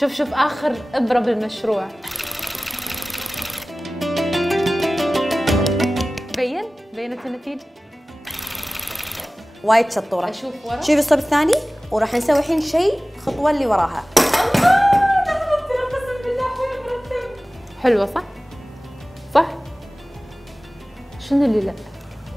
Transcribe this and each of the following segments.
شوف شوف آخر إبرة بالمشروع. بين؟ بينت النتيجة. وايد شطورة. أشوف ورا. شوفي الصوب الثاني وراح نسوي الحين شيء الخطوه اللي وراها. حلوة صح؟ صح؟ شنو اللي لا؟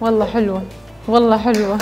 والله حلوة. والله حلوة.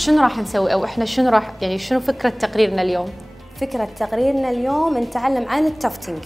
شنو راح نسوي؟ أو إحنا شنو راح يعني شنو فكرة تقريرنا اليوم؟ فكرة تقريرنا اليوم نتعلم عن التفتنج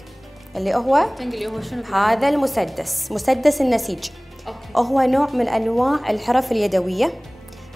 اللي هو اللي هو شنو؟ هذا المسدس مسدس النسيج. أوكي. هو نوع من أنواع الحرف اليدوية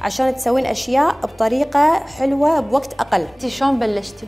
عشان تسوين أشياء بطريقة حلوة بوقت أقل. أنت شلون بلشتي؟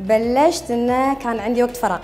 بلشت انه كان عندي وقت فراغ.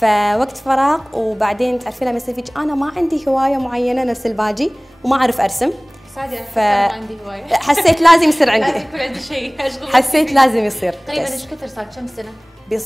فوقت فراغ وبعدين تعرفين لما يصير فيك أنا ما عندي هواية معينة نفس الباجي وما أعرف أرسم. صادق ف- ما عندي هواية. حسيت لازم يصير لازم عندي يكون عندي شيء أشغل حسيت لازم يصير. تقريبا yes. إيش كثر صار؟ كم سنة؟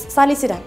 صار لي سنة.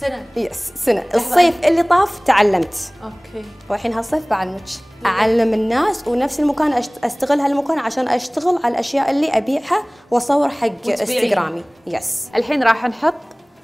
سنة. yes سنة. الصيف اللي طاف تعلمت. okay. والحين هالصيف بعلمك. أعلم الناس ونفس المكان أشت- أستغل هالمكان عشان أشتغل على الأشياء اللي أبيعها وأصور حق. إنستغرامي. yes. الحين راح نحط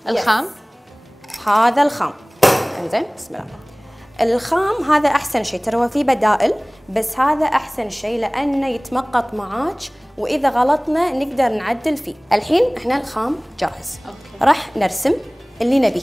الخام. هذا الخام. إنزين بسم الله. الخام هذا أحسن شيء. ترى هو في بدائل. بس هذا أحسن شيء لأنه يتمقط معاك وإذا غلطنا نقدر نعدل فيه. الحين إحنا الخام جاهز. okay. راح نرسم اللي نبيه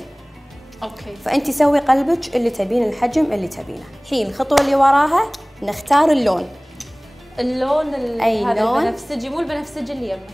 okay. فأنت سوي قلبك اللي تبين الحجم اللي تبينه. الحين الخطوة اللي وراها نختار اللون. اللون ال- أي هذا لون؟ البنفسجي مو البنفسجي اللي يمه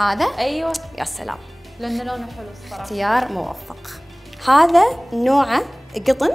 هذا؟ أيوه. يا سلام. لأنه لونه حلو الصراحة. اختيار موفق. هذا نوعه قطن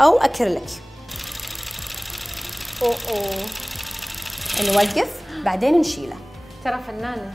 أو أكريليك. أوه أوه. نوقف بعدين نشيله. ترى فنانة.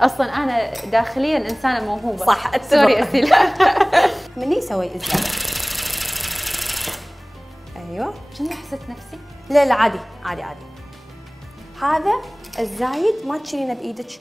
أصلا أنا داخليا إنسانة موهوبة. صح،. سوري اسيل مني سوي زياده أيوه. كني حسيت نفسي؟ لا لا عادي عادي عادي. هذا الزايد ما تشيلينه بإيدك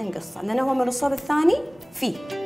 نقصه لأنه هو من الصوب الثاني فيه.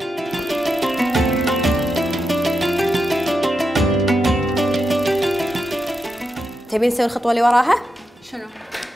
تبين نسوي الخطوة اللي وراها؟ شنو؟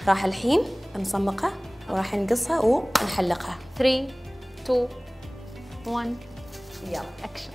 راح الحين نصمقها وراح نقصها ونحلقها. 3 2 1 يلا. اكشن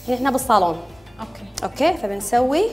الحين إحنا بالصالون. okay. okay فبنسوي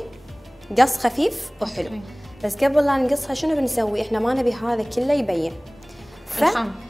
قص خفيف وحلو. okay. بس قبل لا نقصها شنو بنسوي؟ إحنا ما نبي هذا كله يبين. ف.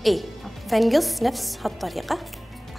إي. فنقص نفس هالطريقة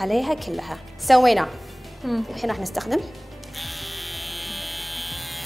عليها كلها. سويناه الحين راح نستخدم.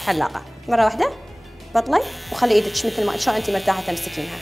حلاقة. مرة واحدة بطلي وخلي إيدك مثل ما شلون انت مرتاحة تمسكينها.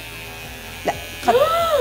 لا خف...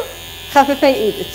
خففي إيدك.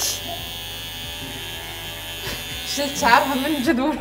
شلت شعرها من جذور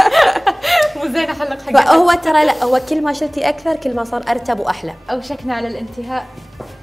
مو زين أحلق حق فهو ترى لا هو كل ما شلتي أكثر كل ما صار أرتب وأحلى. اوشكنا على الانتهاء.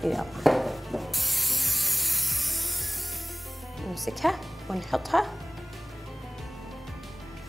يلا. نمسكها ونحطها.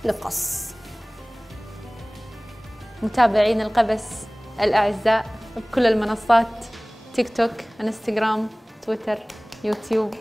نفقص. متابعين القبس الأعزاء بكل المنصات تيك توك إنستغرام تويتر يوتيوب.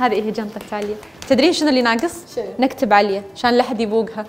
هذه هي جنطة عليا تدرين شنو اللي ناقص؟ شنو؟ نكتب عليا عشان لا أحد يبوقها.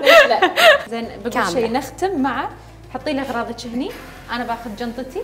ليش لا. زين بقول. شيء نختم مع حطي لي أغراضك هني. أنا باخذ جنطتي.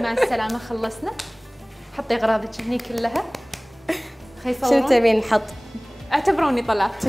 مع السلامة خلصنا. حطي أغراضك هني كلها. خي شنو تبين نحط اعتبروني طلعت.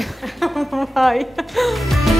باي